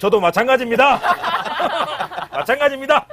저도 마찬가지입니다. 마찬가지입니다.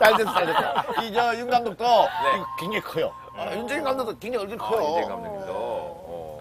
잘 됐어, 잘 됐어. 이저 윤 감독도 이거 굉장히 커요. 아, 윤정인 감독도 굉장히 얼굴 커요. 이재 감독님도. 어.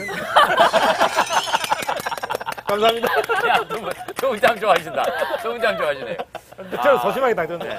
감사합니다. 야, 뭐, 경장 좋아하신다. 경장 좋아하시네요. 근데 저는 소심하게 당겼네.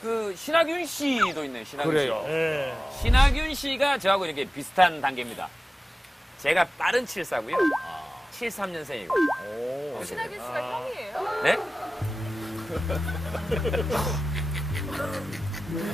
그 신하균 씨도 있네요. 신하균 그래요. 씨. 예. 신하균 씨가 저하고 이렇게 비슷한 단계입니다. 제가 빠른 74고요. 73년생이고. 신하균 씨가 형이에요? 네?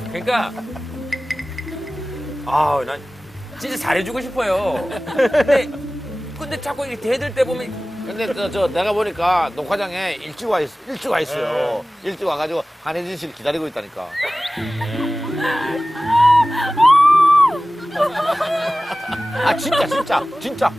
그러니까 아, 난 진짜 잘해주고 싶어요. 근데 근데 자꾸 이렇게 대들 때 보면 근데 저, 저 내가 보니까 녹화장에 일찍 와 있, 일찍 와 있어요. 일찍 와가지고 한혜진 씨를 기다리고 있다니까. 아 진짜 진짜 진짜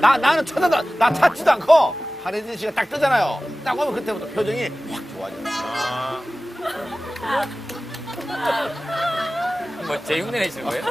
나 나는 쳐다도 나 찾지도 않고 한혜진 씨가 딱 뜨잖아요. 딱 오면 그때부터 표정이 확 좋아져. 뭐제 흉내 내실 거예요?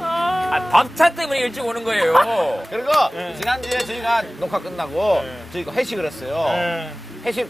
아, 밥차 때문에 일찍 오는 거예요. 그리고 지난주에 저희가 녹화 끝나고 저희가 회식을 했어요. 예. 회식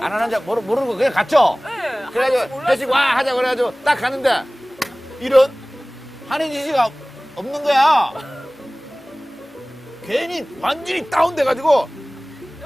안 하는 줄 모르, 모르고 그냥 갔죠. 그래가지고. 회식 와 하자 그래가지고 딱 가는데 이런 한혜진 씨가 없는 거야. 괜히 완전히 다운돼가지고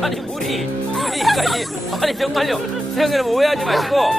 아니 물이 물이 이까지. 아니 정말요. 세영이 여러분 오해하지 마시고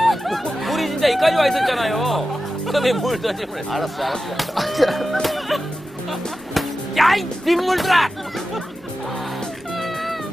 무- 물이 진짜 이까지 와 있었잖아요. 처음에 물 던지면 알았어 알았어. 야이 빗물들아!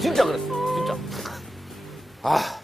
진짜 그랬어 진짜. 아,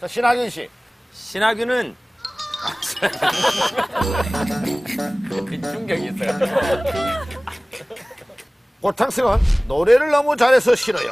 자 신하균 씨. 신하균은 충격이 있어요. 고창승은 노래를 너무 잘해서 싫어요.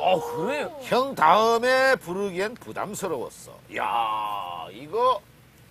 어 그래요 형 다음에 부르기엔 부담스러웠어. 야 이거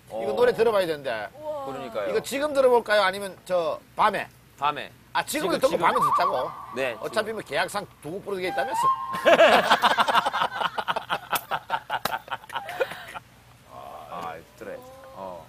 이거 어. 노래 들어봐야 되는데. 그러니까요 이거 지금 들어볼까요? 아니면 저 밤에? 밤에 아 지금도 지금, 듣고 밤에 듣자고. 네 어차피 뭐 계약상 두곡 부르게 있다면서. 아 들어야지 어.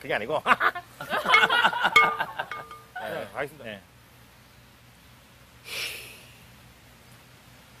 그게 아니고. 네, 알겠습니다. 네.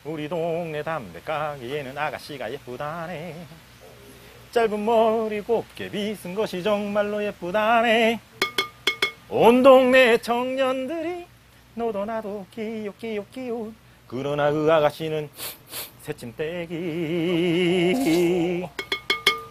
우리 동네 담배 가게에는 아가씨가 예쁘다네. 짧은 머리 곱게 빗은 것이 정말로 예쁘다네. 온 동네 청년들이 너도 나도 끼요. 그러나 그 아가씨는 새침대기.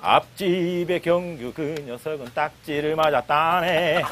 앞집의 경규 그 녀석은 딱지를 맞았다네.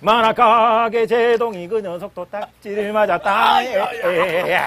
만화가게 제동이 그 녀석도 딱지를 맞았다네.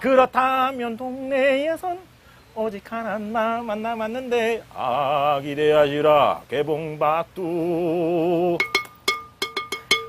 그렇다면 동네에선 오직 하나만 남았는데 아 기대하시라 개봉박두.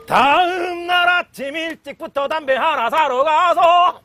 다음 날 아침 일찍부터 담배 하나 사러 가서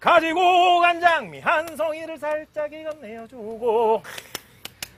가지고 간 장미 한 송이를 살짝 이건내어주고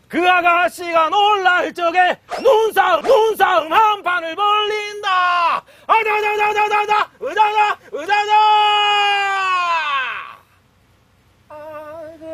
그 아가씨가 놀랄 적에 눈싸움 눈싸움 한 판을 벌린다 아자자자자자자 의자자 의자자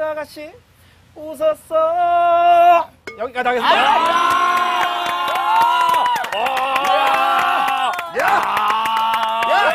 아가씨 웃었어 여기까지 하겠습니다 야,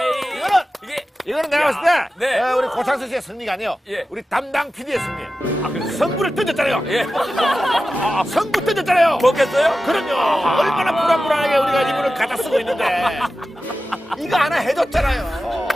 이거는 내가 봤을 때 네. 에, 우리 고창수 씨의 승리가 아니에요. 예. 우리 담당 PD의 승리. 선구를 던졌잖아요. 예 아, 선구 던졌잖아요. 먹겠어요? 그럼요. 얼마나 불안불안하게 우리가 이분을 갖다 쓰고 있는데 이거 하나 해줬잖아요.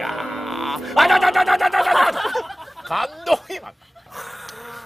야, 아자자자자자자자 감동이 막.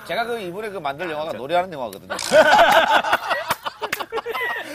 제가 그 이번에 그 만들 영화가 노래하는 영화거든요.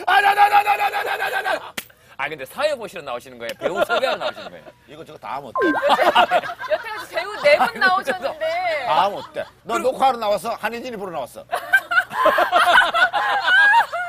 아자자자자자자자자자. 아 근데 사회 보시러 나오시는 거예요? 배우 섭외하러 나오시는 거예요? 이거 저거 다 하면 어때? 여태까지 배우 네 분 나오셨는데 다 하면 어때? 너 녹화하러 나왔어? 한혜진이 보러 나왔어?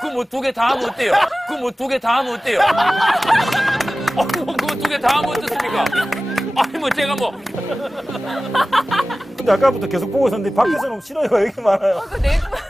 그뭐두 개 다 하면 어때요? 그뭐두 개 다 하면 어때요? 어, 뭐 그거 두개다 하면 어떻습니까? 아니 뭐 제가 뭐 근데 아까부터 계속 보고 있었는데 밖에서는 싫어요가 이렇게 많아요 그네 분.